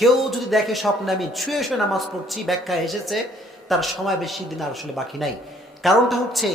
কেউ যদি দেখে স্বপ্নে আমি শুয়ে শুয়ে নামাজ পড়ছি ব্যাখ্যা এসেছে, তার সময় বেশি দিন আর আসলে বাকি নাই। কারণটা হচ্ছে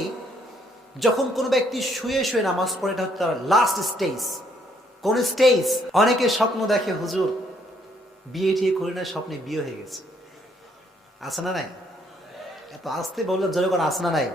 যখন কোনো ব্যক্তি শুয়ে শুয়ে নামাজ পড়ে, এটা হচ্ছে তার লাস্ট স্টেজ কোন স্টেজ অনেকে স্বপ্ন দেখে, হুজুর, বিয়ে টিয়ে করে না স্বপ্নে বিয়ে হয়ে গেছে। আছে না নাই? এত আসতে বললেন, জোরে করে আছে না নাই?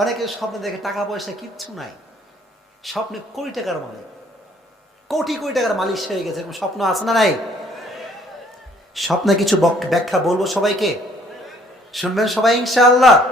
অনেকে স্বপ্নে দেখে, টাকা পয়সা কিচ্ছু নাই। স্বপ্নে কোটি টাকার মালিক। কোটি কোটি টাকার মালিক হয়ে গেছে, এরকম স্বপ্ন আছে না নাই? স্বপ্নে কিছু ব্যাখ্যা বলব সবাইকে? শুনবেন সবাই, ইনশাআল্লাহ।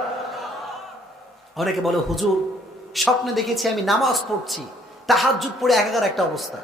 অনেকে বলে, হুজুর, স্বপ্নে দেখেছি আমি নামাজ পড়ছি, তাহাজ্জুদ পড়ে একাকার একটা অবস্থা।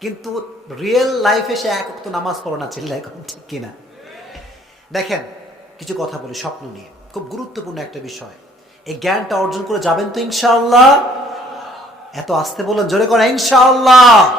কিন্তু রিয়েল লাইফে সে এক তো নামাজ পড়ে না চিল্লা এখন ঠিক কিনা? দেখেন, কিছু কথা বলি স্বপ্ন নিয়ে। খুব গুরুত্বপূর্ণ একটা বিষয়। এই জ্ঞানটা অর্জন করে যাবেন তো, ইনশাআল্লাহ? এত আসতে বললেন, জোরে করে ইনশাআল্লাহ।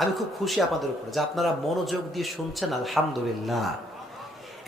আমি খুব খুশি আপনাদের উপরে যে আপনারা মনোযোগ দিয়ে শুনছেন, আলহামদুলিল্লাহ।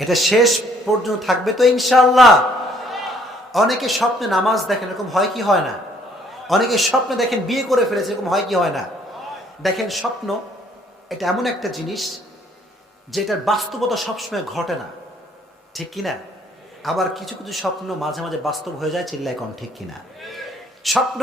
এটা শেষ পর্যন্ত থাকবে তো ইনশাল্লাহ অনেকে স্বপ্নে নামাজ দেখেন, এরকম হয় কি হয় না? অনেকে স্বপ্নে দেখেন বিয়ে করে ফেলেছে, এরকম হয় কি হয় না? দেখেন স্বপ্ন, এটা এমন একটা জিনিস যেটার বাস্তবতা সবসময় ঘটে না। ঠিক কিনা আবার কিছু কিছু স্বপ্ন মাঝে মাঝে বাস্তব হয়ে যায়, চিল্লায় কম ঠিক কিনা স্বপ্ন,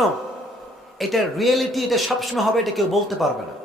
এটা রিয়েলিটি এটা সবসময় হবে, এটা কেউ বলতে পারবে না।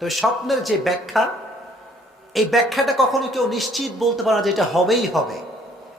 তবে স্বপ্নের যে ব্যাখ্যা, এই ব্যাখ্যাটা কখনো কেউ নিশ্চিত বলতে পারে না যে এটা হবেই হবে।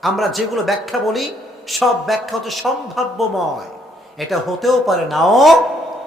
আমরা যেগুলো ব্যাখ্যা বলি, সব ব্যাখ্যা হচ্ছে সম্ভাব্যময়। এটা হতেও পারে, নাও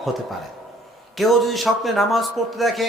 হতে পারে। কেউ যদি স্বপ্নে নামাজ পড়তে দেখে,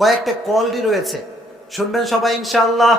কয়েকটা কলডি রয়েছে। শুনবেন সবাই ইনশাল্লাহ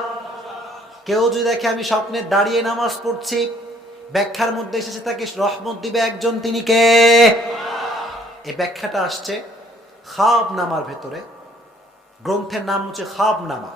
কেউ যদি দেখে, আমি স্বপ্নে দাঁড়িয়ে নামাজ পড়ছি, ব্যাখ্যার মধ্যে এসেছে তাকে রহমত দিবে একজন, তিনি কে? এই ব্যাখ্যাটা আসছে খাব নামার ভেতরে, গ্রন্থের নাম হচ্ছে খাব নামা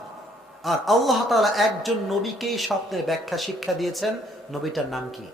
আর আল্লাহ তালা একজন নবীকেই স্বপ্নের ব্যাখ্যা শিক্ষা দিয়েছেন, নবীটার নাম কি?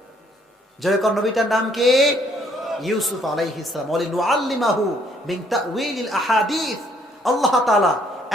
যেরকম নবীটার নাম কি? ইউসুফ আলাইহিস সালাম। ওয়ালি নুআল্লিমাহু আহাদিস। আল্লাহ তাআলা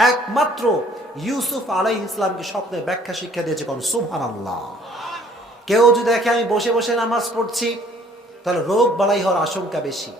একমাত্র ইউসুফ আলাইহিস ইসলামকে স্বপ্নের ব্যাখ্যা শিক্ষা দিয়েছে কোন সুহান আল্লাহ কেউ যদি দেখে আমি বসে বসে নামাজ পড়ছি, তাহলে রোগ বালাই হওয়ার আশঙ্কা বেশি।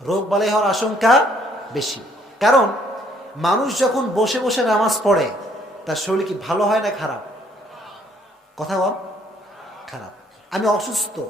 রোগ বালাই হওয়ার আশঙ্কা বেশি। কারণ মানুষ যখন বসে বসে নামাজ পড়ে, তার শরীর কি ভালো হয় না খারাপ? কথা বল। খারাপ। আমি অসুস্থ।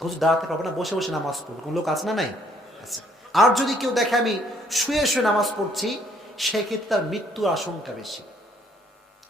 কিছু দাঁড়াতে পারব না, বসে বসে নামাজ পড়ব। কোনো লোক আছে না নাই? আচ্ছা আর যদি কেউ দেখে আমি শুয়ে শুয়ে নামাজ পড়ছি, সেক্ষেত্রে তার মৃত্যুর আশঙ্কা বেশি।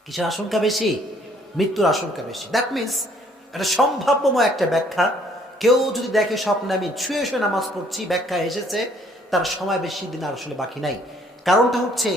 কিসের আশঙ্কা বেশি? মৃত্যুর আশঙ্কা বেশি। দ্যাট মিন্স একটা সম্ভাব্যময় একটা ব্যাখ্যা। কেউ যদি দেখে স্বপ্নে আমি শুয়ে শুয়ে নামাজ পড়ছি ব্যাখ্যা এসেছে, তার সময় বেশি দিন আর আসলে বাকি নাই। কারণটা হচ্ছে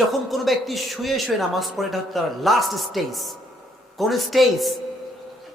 যখন কোনো ব্যক্তি শুয়ে শুয়ে নামাজ পড়ে, এটা হচ্ছে তার লাস্ট স্টেজ কোন স্টেজ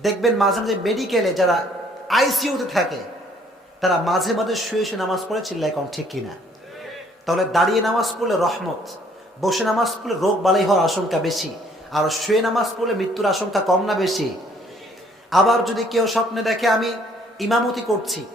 দেখবেন মাঝে মাঝে মেডিকেলে যারা আইসিইউতে থাকে, তারা মাঝে মাঝে শুয়ে শুয়ে নামাজ পড়ে, চিল্লায় কম ঠিক কিনা? তাহলে দাঁড়িয়ে নামাজ পড়লে রহমত, বসে নামাজ পড়লে রোগ বালাই হওয়ার আশঙ্কা বেশি, আর শুয়ে নামাজ পড়লে মৃত্যুর আশঙ্কা কম না বেশি। আবার যদি কেউ স্বপ্নে দেখে আমি ইমামতি করছি,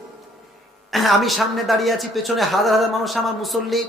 আমি সামনে দাঁড়িয়ে আছি, পেছনে হাজার হাজার মানুষ আমার মুসল্লি,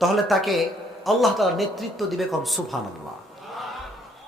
তাহলে তাকে আল্লাহ তাআলা নেতৃত্ব দিবে কম সুফান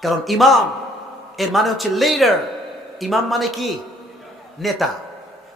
কারণ ইমাম, এর মানে হচ্ছে লিডার ইমাম মানে কি? নেতা।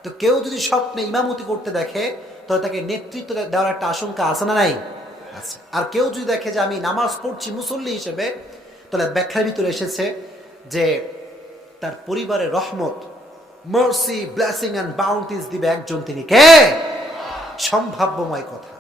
তো কেউ যদি স্বপ্নে ইমামতি করতে দেখে, তাহলে তাকে নেতৃত্ব দেওয়ার একটা আশঙ্কা আছে না নাই? আছে। আর কেউ যদি দেখে যে আমি নামাজ পড়ছি মুসল্লি হিসেবে, তাহলে ব্যাখ্যার ভিতরে এসেছে যে তার পরিবারের রহমত মার্সি ব্লেসিং অ্যান্ড বাউন্টিস দিবে একজন তিনি। কে? সম্ভাব্যময় কথা।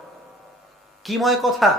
কিময় কথা?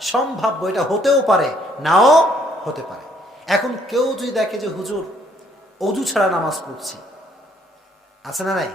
সম্ভাব্য, এটা হতেও পারে, নাও হতে পারে। এখন কেউ যদি দেখে যে, হুজুর, অজু ছাড়া নামাজ পড়ছি। আছে না নাই?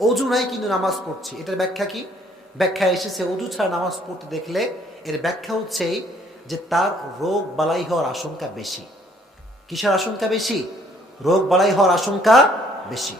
অজু নাই কিন্তু নামাজ পড়ছি। এটার ব্যাখ্যা কি? ব্যাখ্যা এসেছে, অজু ছাড়া নামাজ পড়তে দেখলে এর ব্যাখ্যা হচ্ছে যে, তার রোগ বালাই হওয়ার আশঙ্কা বেশি। কিসের আশঙ্কা বেশি? রোগ বাড়াই হওয়ার আশঙ্কা বেশি।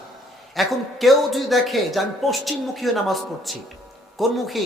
এখন কেউ যদি দেখে যে আমি পশ্চিমমুখী হয়ে নামাজ পড়ছি কোন মুখী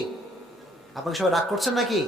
আপনাকে সবাই রাগ করছেন নাকি?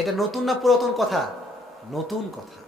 এটা নতুন না পুরাতন কথা? নতুন কথা।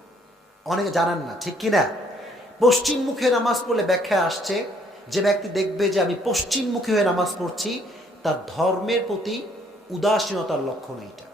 অনেকে জানান না, ঠিক কি না পশ্চিম মুখে নামাজ পড়লে ব্যাখ্যা আসছে, যে ব্যক্তি দেখবে যে আমি পশ্চিমমুখী হয়ে নামাজ পড়ছি, তার ধর্মের প্রতি উদাসীনতার লক্ষণ এইটা।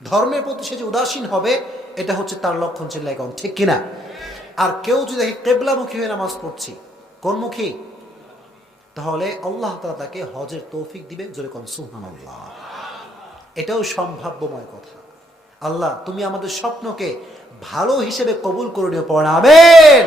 ধর্মের প্রতি সে যে উদাসীন হবে, এটা হচ্ছে তার লক্ষণ ছিল এখন ঠিক কিনা? আর কেউ যদি কেবলামুখী হয়ে নামাজ পড়ছি কোন মুখী তাহলে আল্লাহ তালা তাকে হজের তৌফিক দিবে, জোরে কোন সুহান এটাও সম্ভাব্যময় কথা। আল্লাহ, তুমি আমাদের স্বপ্নকে ভালো হিসেবে কবুল করে নিয়ে পড়া, আমেন।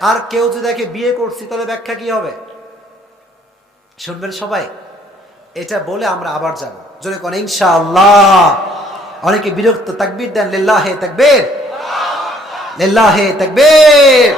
আর কেউ যদি দেখে বিয়ে করছি, তাহলে ব্যাখ্যা কি হবে? শুনবেন সবাই, এটা বলে আমরা আবার যাব। জোরে কোন, ইনশাআল্লাহ। অনেকে বিরক্ত, তাকবীর দেন, লিল্লাহে তাকবীর। লিল্লাহে তাকবীর।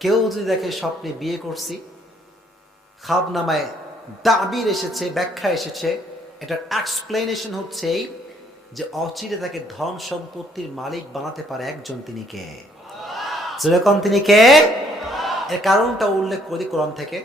কেউ যদি দেখে স্বপ্নে বিয়ে করছি, খাব নামায় দাবির এসেছে, ব্যাখ্যা এসেছে, এটার এক্সপ্লেনেশন হচ্ছে এই যে অচিরে তাকে ধন সম্পত্তির মালিক বানাতে পারে একজন তিনি কে? যেরকম তিনি কে? এর কারণটা উল্লেখ করি কোরআন থেকে।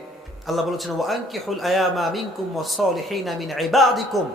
আল্লাহ বলেছেন ওয়ানকিহুল আয়ামা মিনকুম ওয়াসসালিহিনা মিন ইবাদিকুম।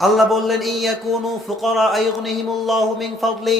আল্লাহ বললেন ইয়াকুনু ফুকারা আয়ুগনিহিমুল্লাহু মিন ফাদলি।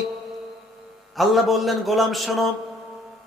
আল্লাহ বললেন গোলাম শোনো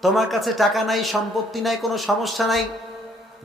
তোমার কাছে টাকা নাই সম্পত্তি নাই কোনো সমস্যা নাই।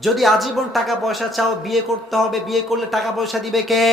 যদি আজীবন টাকা পয়সা চাও বিয়ে করতে হবে। বিয়ে করলে টাকা পয়সা দিবে কে?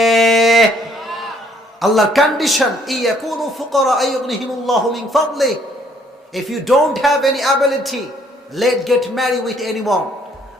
আল্লাহর condition If you don't have any ability, let get married with anyone.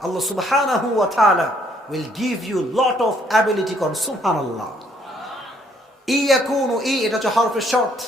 Allah subhanahu wa ta'ala will give you lot of ability kon subhanallah. ইয়াকুনু ই এটা হচ্ছে হরফের শর্ট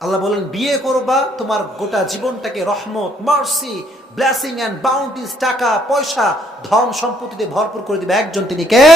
আল্লাহ বলেন, বিয়ে করবা, তোমার গোটা জীবনটাকে রহমত, মার্সি, ব্লেসিং অ্যান্ড বাউন্টিস, টাকা, পয়সা, ধন সম্পত্তিতে ভরপুর করে দিবে। একজন তিনি কে?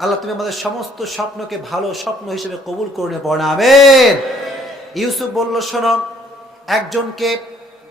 আল্লাহ তুমি আমাদের সমস্ত স্বপ্নকে ভালো স্বপ্ন হিসেবে কবুল করে নেবে আমেন। ইউসুফ বলল, শোনো, একজনকে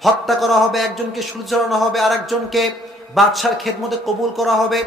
হত্যা করা হবে, একজনকে সূর্য চড়ানো হবে আর একজনকে বাদশার খেদমতে কবুল করা হবে।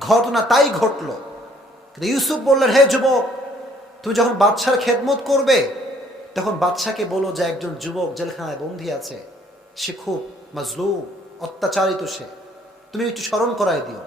ঘটনা তাই ঘটলো। কিন্তু ইউসুফ বললেন, হে যুবক, তুমি যখন বাদশার খেদমত করবে তখন বাদশাকে বলো যে একজন যুবক জেলখানায় বন্দী আছে। সে খুব মাজলু অত্যাচারিত সে। তুমি একটু স্মরণ করাই দিও।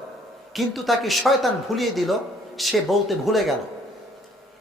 কিন্তু তাকে শয়তান ভুলিয়ে দিল, সে বলতে ভুলে গেল।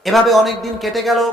এভাবে অনেক দিন কেটে গেল।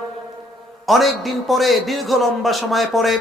অনেক দিন পরে, দীর্ঘ লম্বা সময় পরে,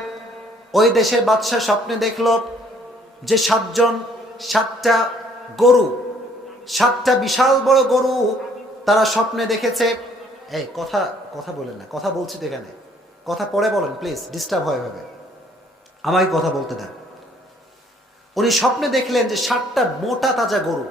ওই দেশের বাদশাহ স্বপ্নে দেখল যে সাতজন, সাতটা গরু, সাতটা বিশাল বড় গরু তারা স্বপ্নে দেখেছে। এই, কথা কথা বলেন না, কথা বলছি তো এখানে। কথা পরে বলেন প্লিজ ডিস্টার্ব হয় ভাবে আমাকে কথা বলতে দেন। উনি স্বপ্নে দেখলেন যে সাতটা মোটা তাজা গরু।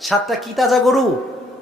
সাতটা কি তাজা গরু?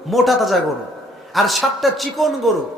মোটা তাজা গরু। আর সাতটা চিকন গরু।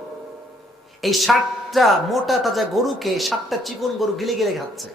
এই সাতটা মোটা তাজা গরুকে সাতটা চিকন গরু গিলে গিলে খাচ্ছে।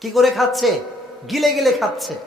কি করে খাচ্ছে? গিলে গিলে খাচ্ছে।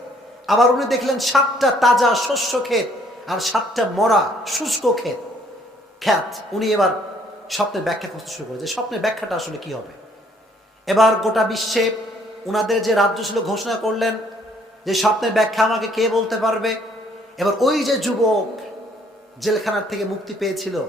আবার উনি দেখলেন সাতটা তাজা শস্য ক্ষেত আর সাতটা মরা শুষ্ক ক্ষেত। খ্যাত, উনি এবার স্বপ্নের ব্যাখ্যা করতে শুরু করে যে স্বপ্নের ব্যাখ্যাটা আসলে কি হবে? এবার গোটা বিশ্বে ওনাদের যে রাজ্য ছিল ঘোষণা করলেন যে স্বপ্নের ব্যাখ্যা আমাকে কে বলতে পারবে? এবার ওই যে যুবক জেলখানার থেকে মুক্তি পেয়েছিল,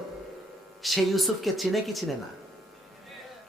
সে ইউসুফকে চিনে কি চিনে না?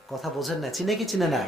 কথা বোঝেন না, চিনে কি চিনে না?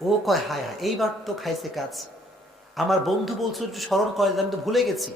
ও কয়, হায় হায়, এইবার তো খাইছে কাজ। আমার বন্ধু বলছো একটু স্মরণ করে আমি তো ভুলে গেছি।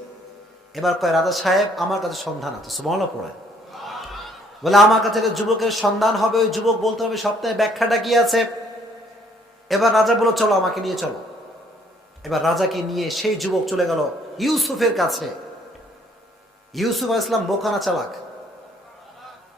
এবার কয়, রাজা সাহেব, আমার কাছে সন্ধান আছে। সুমলা পড়ে বলে, আমার কাছে যুবকের সন্ধান হবে, ওই যুবক বলতে হবে, সপ্তাহে ব্যাখ্যাটা কি আছে? এবার রাজা বলো চলো, আমাকে নিয়ে চলো। এবার রাজাকে নিয়ে সেই যুবক চলে গেল ইউসুফের কাছে। ইউসুফ ইসলাম বোকানা চালাক।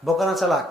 বোকানা চালাক।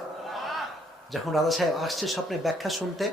যখন রাজা সাহেব আসছে স্বপ্নে ব্যাখ্যা শুনতে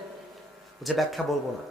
যে ব্যাখ্যা বলব না।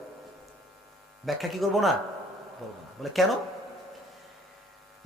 ব্যাখ্যা কি করব না? বলব না। বলে, কেন?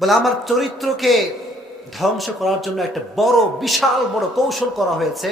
বলে, আমার চরিত্রকে ধ্বংস করার জন্য একটা বড়, বিশাল, বড় কৌশল করা হয়েছে।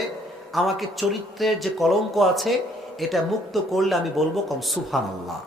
আমাকে চরিত্রের যে কলঙ্ক আছে, এটা মুক্ত করলে আমি বলব কম সুফান আল্লাহ